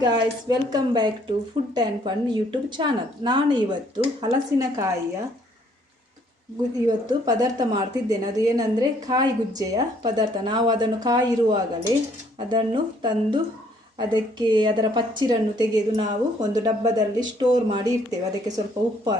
Guys welcome back to food and fun YouTube channel ನಾನು ಇವತ್ತು ಹಲಸಿನಕಾಯಿಯ ಇವತ್ತು ಪದಾರ್ಥ ಮಾಡ್ತಿದ್ದೇನೆ. ಅದು ಏನಂದರೆ ಕಾಯಿ ಗುಜ್ಜೆಯ ಪದಾರ್ಥ. ನಾವು ಅದನ್ನು ಕಾಯಿ ಇರುವಾಗಲೇ ಅದನ್ನು ತಂದು ಅದಕ್ಕೆ ಅದರ ಪಚ್ಚಿರನ್ನು ತೆಗೆದು ನಾವು ಒಂದು ಡಬ್ಬದಲ್ಲಿ ಸ್ಟೋರ್ ಮಾಡಿ ಇರ್ತೇವೆ ಅದಕ್ಕೆ ಸ್ವಲ್ಪ ಉಪ್ಪು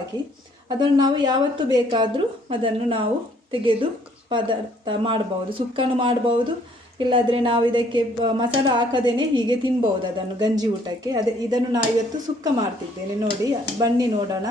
ಅದನ್ನು ನಾವು ಯಾವತ್ತು ಬೇಕಾದರೂ ಅದನ್ನು ನಾವು ತೆಗೆದು ಪದಾರ್ಥ ಮಾಡಬಹುದು ಸುಕ್ಕನ್ನು ಮಾಡಬಹುದು ಇಲ್ಲಾದರೆ ನಾವು ಇದಕ್ಕೆ ಮಸಾಲ ಹಾಕದೇನೆ ಹೀಗೆ ತಿನ್ಬಹುದು ಅದನ್ನು, ಗಂಜಿ ಊಟಕ್ಕೆ. ಅದೇ, ಇದನ್ನು ನಾನು ಇವತ್ತು ಸುಕ್ಕ ಮಾಡ್ತಿದ್ದೇನೆ. ನೋಡಿ, ಬನ್ನಿ ನೋಡೋಣ.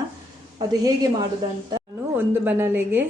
ಅದು ಹೇಗೆ ಮಾಡೋದಂತ. ನಾನು ಒಂದು ಬನಲೆಗೆ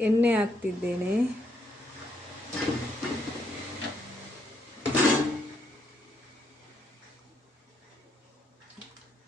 ಎಣ್ಣೆ ಹಾಕ್ತಿದ್ದೇನೆ.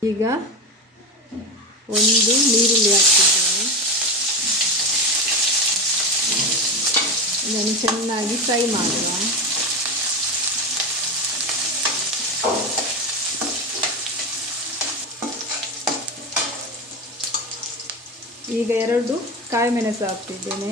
ಈಗ ಒಂದು ನೀರುಳ್ಳಿ ಹಾಕ್ತಿದ್ದೇನೆ. ಇದನ್ನು ಚೆನ್ನಾಗಿ ಫ್ರೈ ಮಾಡುವ. ಈಗ ಎರಡು ಕಾಯಿ ಮೆಣಸು ಹಾಕ್ತಿದ್ದೇನೆ.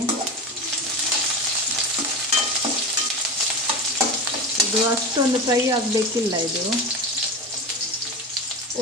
ಇದು ಅಷ್ಟೊಂದು ಫ್ರೈ ಆಗಬೇಕಿಲ್ಲ ಇದು.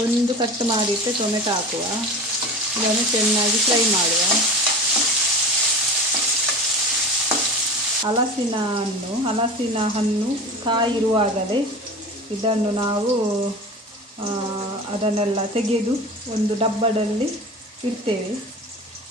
ಒಂದು ಕಟ್ ಮಾಡಿಟ್ಟು ಟೊಮೆಟೊ ಹಾಕುವ. ಇದನ್ನು ಚೆನ್ನಾಗಿ ಫ್ರೈ ಮಾಡುವ. ಹಲಸಿನ ಹಣ್ಣು ಹಲಸಿನ ಹಣ್ಣು ಕಾಯಿ ಇರುವಾಗಲೇ ಇದನ್ನು ನಾವು ಅದನ್ನೆಲ್ಲ ತೆಗೆದು ಒಂದು ಡಬ್ಬದಲ್ಲಿ ಇಡ್ತೇವೆ.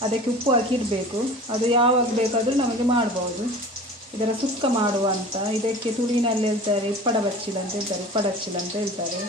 ಅದಕ್ಕೆ ಉಪ್ಪು ಹಾಕಿಡಬೇಕು ಅದು ಯಾವಾಗ ಬೇಕಾದರೂ ನಮಗೆ ಮಾಡ್ಬೋದು. ಇದರ ಸುಕ್ಕ ಮಾಡುವಂಥ ಇದಕ್ಕೆ ತುಳಿನಲ್ಲಿ ಹೇಳ್ತಾರೆ ಉಪ್ಪಡ ಬಚ್ಚಿಲ ಅಂತ ಹೇಳ್ತಾರೆ, ಉಪ್ಪಡ ಹಚ್ಚಿಲ ಅಂತ ಹೇಳ್ತಾರೆ.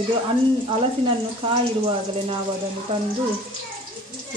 ಇದು ಅನ್, ಹಲಸಿನನ್ನು ಕಾಯಿ ಇರುವಾಗಲೇ ನಾವು ಅದನ್ನು ತಂದು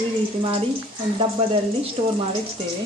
ಈ ರೀತಿ ಮಾಡಿ ಒಂದು ಡಬ್ಬದಲ್ಲಿ ಸ್ಟೋರ್ ಮಾಡಿಡ್ತೇವೆ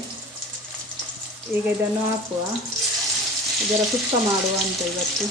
ಈಗ ಇದನ್ನು ಹಾಕುವ. ಇದರ ಸುಕ್ಕ ಮಾಡುವ ಅಂತ ಇವತ್ತು.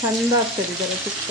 ಚಂದ ಆಗ್ತದೆ ಇದರ ಸುಕ್ಕ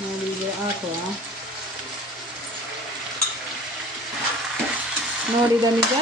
ನೋಡಿ, ಈಗ ಹಾಕುವ. ನೋಡಿ, ಇದನ್ನೀಗ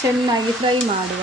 ಚೆನ್ನಾಗಿ ಫ್ರೈ ಮಾಡುವ.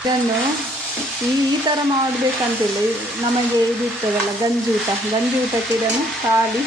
ಇದನ್ನು ಈ ಈ ಥರ ಮಾಡಬೇಕಂತಿಲ್ಲ ನಮಗೆ ಇದು ಇರ್ತದಲ್ಲ, ಗಂಜಿ ಊಟ. ಗಂಜಿ ಊಟಕ್ಕೆ ಇದನ್ನು ಖಾಲಿ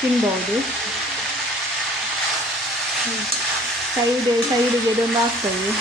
ತಿನ್ಬೋದು. ಸೈಡ್, ಸೈಡಿಗೆ ಇದೊಂದು ಹಾಕ್ತೇವೆ.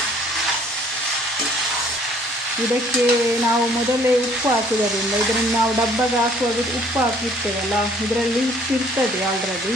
ಇದಕ್ಕೆ ನಾವು ಮೊದಲೇ ಉಪ್ಪು ಹಾಕುವುದರಿಂದ ಇದರಿಂದ ನಾವು ಡಬ್ಬಗೆ ಹಾಕುವಾಗ ಉಪ್ಪು ಹಾಕಿರ್ತೇವಲ್ಲ, ಇದರಲ್ಲಿ ಉಪ್ಪು ಇರ್ತದೆ ಆಲ್ರೆಡಿ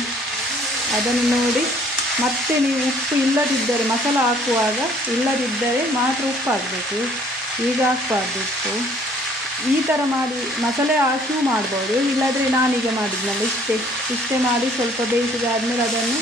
ಅದನ್ನು ನೋಡಿ, ಮತ್ತೆ ನೀವು ಉಪ್ಪು ಇಲ್ಲದಿದ್ದರೆ, ಮಸಾಲ ಹಾಕುವಾಗ ಇಲ್ಲದಿದ್ದರೆ ಮಾತ್ರ ಉಪ್ಪು ಹಾಕಬೇಕು. ಹಾಕಬಾರ್ದು ಈ ಥರ ಮಾಡಿ ಮಸಾಲೆ ಹಾಕಿಯೂ ಮಾಡ್ಬೋದು. ಇಲ್ಲಾದರೆ ನಾನೀಗ ಮಾಡಿದ್ನಲ್ಲ ಇಷ್ಟೇ ಇಷ್ಟೇ ಮಾಡಿ ಸ್ವಲ್ಪ ಬೇಯಿಸಿದ ಆದಮೇಲೆ ಅದನ್ನು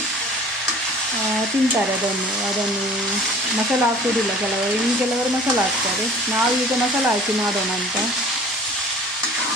ತಿಂತಾರೆ ಅದನ್ನು ಅದನ್ನು ಮಸಾಲೆ ಹಾಕುವುದಿಲ್ಲ ಕೆಲವರು ಇನ್ನು ಕೆಲವರು ಮಸಾಲೆ ಹಾಕ್ತಾರೆ. ನಾವು ಈಗ ಮಸಾಲೆ ಹಾಕಿ ಮಾಡೋಣ ಅಂತ.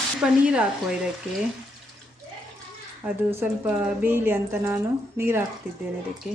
ಸ್ವಲ್ಪ ನೀರು ಹಾಕುವ ಇದಕ್ಕೆ. ಅದು ಸ್ವಲ್ಪ ಬೇಯಲಿ ಅಂತ ನಾನು ನೀರು ಹಾಕ್ತಿದ್ದೇನೆ ಇದಕ್ಕೆ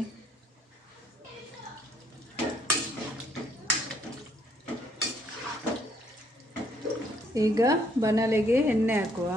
ಈಗ ಬನಲೆಗೆ ಎಣ್ಣೆ ಹಾಕುವ.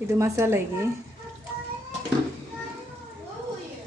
ಇದು ಮಸಾಲೆಗೆ.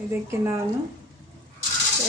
ಇದಕ್ಕೆ ನಾನು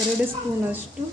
ಎರಡು ಸ್ಪೂನಷ್ಟು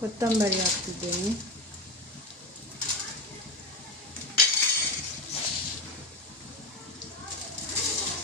ಕೊತ್ತಂಬರಿ ಹಾಕ್ತಿದ್ದೇನೆ.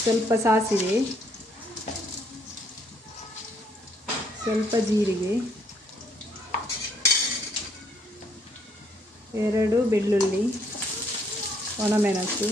ಸ್ವಲ್ಪ ಸಾಸಿವೆ. ಸ್ವಲ್ಪ ಜೀರಿಗೆ. ಎರಡು ಬೆಳ್ಳುಳ್ಳಿ, ಒಣಮೆಣಸು,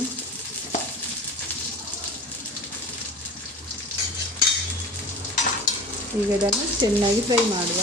ಈಗ ಇದನ್ನು ಚೆನ್ನಾಗಿ ಫ್ರೈ ಮಾಡುವ.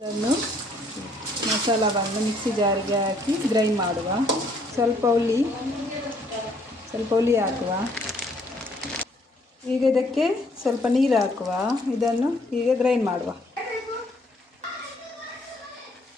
ಅದನ್ನು ಮಸಾಲವನ್ನು ಮಿಕ್ಸಿ ಜಾರಿಗೆ ಹಾಕಿ ಗ್ರೈಂಡ್ ಮಾಡುವ. ಸ್ವಲ್ಪ ಹುಳಿ ಸ್ವಲ್ಪ ಹುಳಿ ಹಾಕುವ. ಈಗ ಇದಕ್ಕೆ ಸ್ವಲ್ಪ ನೀರು ಹಾಕುವ. ಇದನ್ನು ಈಗ ಗ್ರೈಂಡ್ ಮಾಡುವ.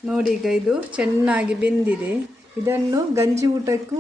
ನೋಡಿ ಈಗ ಇದು ಚೆನ್ನಾಗಿ ಬೆಂದಿದೆ. ಇದನ್ನು ಗಂಜಿ ಊಟಕ್ಕೂ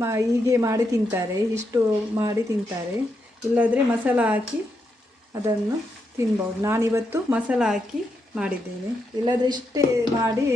ಮಾ ಹೀಗೆ ಮಾಡಿ ತಿಂತಾರೆ, ಇಷ್ಟು ಮಾಡಿ ತಿಂತಾರೆ. ಇಲ್ಲದ್ರೆ ಮಸಾಲ ಹಾಕಿ ಅದನ್ನು ತಿನ್ಬೋದು. ನಾನಿವತ್ತು ಮಸಾಲ ಹಾಕಿ ಮಾಡಿದ್ದೇನೆ. ಇಲ್ಲದ್ರೆ ಇಷ್ಟೇ ಮಾಡಿ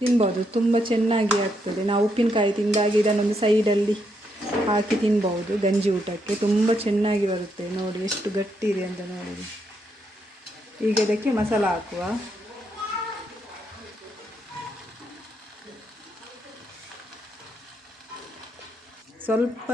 ತಿನ್ಬೋದು. ತುಂಬ ಚೆನ್ನಾಗಿ ಆಗ್ತದೆ. ನಾವು ಉಪ್ಪಿನಕಾಯಿ ತಿಂದಾಗ ಇದನ್ನೊಂದು ಸೈಡಲ್ಲಿ ಹಾಕಿ ತಿನ್ಬೋದು ಗಂಜಿ ಊಟಕ್ಕೆ. ತುಂಬ ಚೆನ್ನಾಗಿ ಬರುತ್ತೆ ನೋಡಿ, ಎಷ್ಟು ಗಟ್ಟಿ ಇದೆ ಅಂತ ನೋಡಿ ಈಗ ಇದಕ್ಕೆ ಮಸಾಲ ಹಾಕುವ. ಸ್ವಲ್ಪ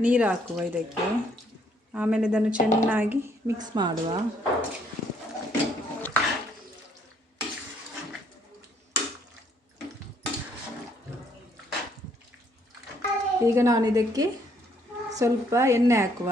ನೀರು ಹಾಕುವ ಇದಕ್ಕೆ. ಆಮೇಲೆ ಇದನ್ನು ಚೆನ್ನಾಗಿ ಮಿಕ್ಸ್ ಮಾಡುವ. ಈಗ ನಾನು ಇದಕ್ಕೆ ಸ್ವಲ್ಪ ಎಣ್ಣೆ ಹಾಕುವ.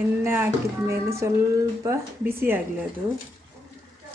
ಎಣ್ಣೆ ಹಾಕಿದ ಮೇಲೆ ಸ್ವಲ್ಪ ಬಿಸಿ ಆಗಲಿ ಅದು.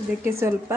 ಇದಕ್ಕೆ ಸ್ವಲ್ಪ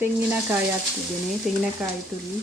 ತೆಂಗಿನಕಾಯಿ ಹಾಕ್ತಿದ್ದೇನೆ ತೆಂಗಿನಕಾಯಿ ತುರಿ.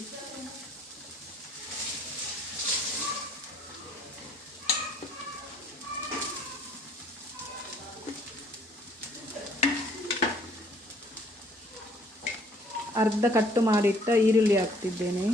ಅರ್ಧ ಕಟ್ಟು ಮಾಡಿಟ್ಟ ಈರುಳ್ಳಿ ಹಾಕ್ತಿದ್ದೇನೆ.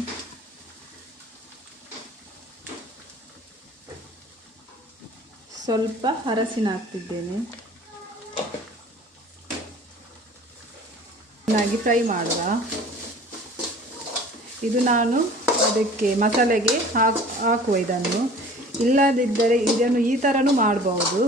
ಸ್ವಲ್ಪ ಅರಸಿನ ಹಾಕ್ತಿದ್ದೇನೆ. ಚೆನ್ನಾಗಿ ಫ್ರೈ ಮಾಡುವ. ಇದು ನಾನು ಅದಕ್ಕೆ ಮಸಾಲೆಗೆ ಹಾಕಿ, ಹಾಕುವ ಇದನ್ನು. ಇಲ್ಲದಿದ್ದರೆ ಇದನ್ನು ಈ ಥರನೂ ಮಾಡಬಹುದು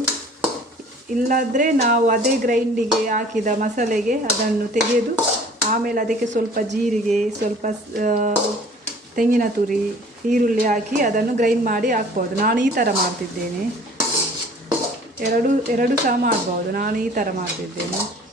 ಇಲ್ಲದ್ರೆ ನಾವು ಅದೇ ಗ್ರೈಂಡಿಗೆ ಹಾಕಿದ ಮಸಾಲೆಗೆ ಅದನ್ನು ತೆಗೆದು, ಆಮೇಲೆ ಅದಕ್ಕೆ ಸ್ವಲ್ಪ ಜೀರಿಗೆ, ಸ್ವಲ್ಪ ತೆಂಗಿನ ತುರಿ, ಈರುಳ್ಳಿ ಹಾಕಿ ಅದನ್ನು ಗ್ರೈಂಡ್ ಮಾಡಿ ಹಾಕ್ಬೋದು. ನಾನು ಈ ಥರ ಮಾಡ್ತಿದ್ದೇನೆ. ಎರಡು ಎರಡು ಸಹ ಮಾಡ್ಬೋದು. ನಾನು ಈ ಥರ ಮಾಡ್ತಿದ್ದೇನೆ.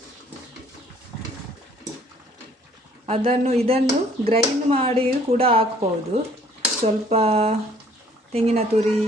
ಅದನ್ನು ಇದನ್ನು ಗ್ರೈಂಡ್ ಮಾಡಿ ಕೂಡ ಹಾಕ್ಬೋದು. ಸ್ವಲ್ಪ ತೆಂಗಿನ ತುರಿ,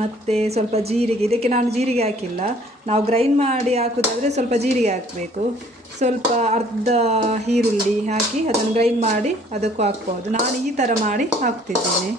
ಮತ್ತು ಸ್ವಲ್ಪ ಜೀರಿಗೆ, ಇದಕ್ಕೆ ನಾನು ಜೀರಿಗೆ ಹಾಕಿಲ್ಲ. ನಾವು ಗ್ರೈಂಡ್ ಮಾಡಿ ಹಾಕೋದಾದರೆ ಸ್ವಲ್ಪ ಜೀರಿಗೆ ಹಾಕಬೇಕು. ಸ್ವಲ್ಪ ಅರ್ಧ ಈರುಳ್ಳಿ ಹಾಕಿ ಅದನ್ನು ಗ್ರೈಂಡ್ ಮಾಡಿ ಅದಕ್ಕೂ ಹಾಕ್ಬೋದು. ನಾನು ಈ ಥರ ಮಾಡಿ ಹಾಕ್ತಿದ್ದೇನೆ.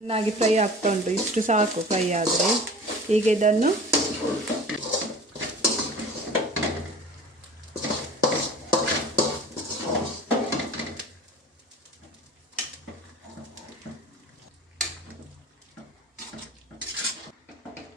ಚೆನ್ನಾಗಿ ಫ್ರೈ ಹಾಕ್ಕೊಂಡು ಇಷ್ಟು ಸಾಕು ಫ್ರೈ ಆದರೆ. ಈಗ ಇದನ್ನು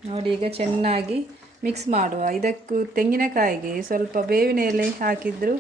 ನೋಡಿ, ಈಗ ಚೆನ್ನಾಗಿ ಮಿಕ್ಸ್ ಮಾಡುವ. ಇದಕ್ಕೂ ತೆಂಗಿನಕಾಯಿಗೆ ಸ್ವಲ್ಪ ಬೇವಿನ ಎಲೆ ಹಾಕಿದರೂ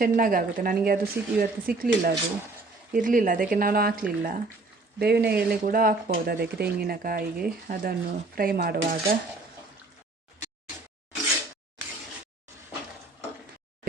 ಚೆನ್ನಾಗಾಗುತ್ತೆ. ನನಗೆ ಅದು ಸಿಕ್ ಇವತ್ತು ಸಿಕ್ಕಲಿಲ್ಲ ಅದು. ಇರಲಿಲ್ಲ, ಅದಕ್ಕೆ ನಾನು ಹಾಕಲಿಲ್ಲ. ಬೇವಿನ ಎಲೆ ಕೂಡ ಹಾಕ್ಬೋದು ಅದಕ್ಕೆ ತೆಂಗಿನಕಾಯಿಗೆ, ಅದನ್ನು ಫ್ರೈ ಮಾಡುವಾಗ.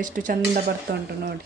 ಎಷ್ಟು ಚಂದ ಬರ್ತುಂಟು ನೋಡಿ.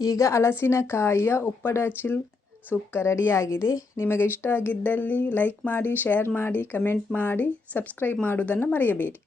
ಈಗ ಹಲಸಿನಕಾಯಿಯ ಉಪ್ಪಡ ಚಿಲ್ ಸುಕ್ಕ ರೆಡಿಯಾಗಿದೆ. ನಿಮಗೆ ಇಷ್ಟ ಆಗಿದ್ದಲ್ಲಿ ಲೈಕ್ ಮಾಡಿ, ಶೇರ್ ಮಾಡಿ, ಕಮೆಂಟ್ ಮಾಡಿ, ಸಬ್ಸ್ಕ್ರೈಬ್ ಮಾಡುವುದನ್ನು ಮರೆಯಬೇಡಿ.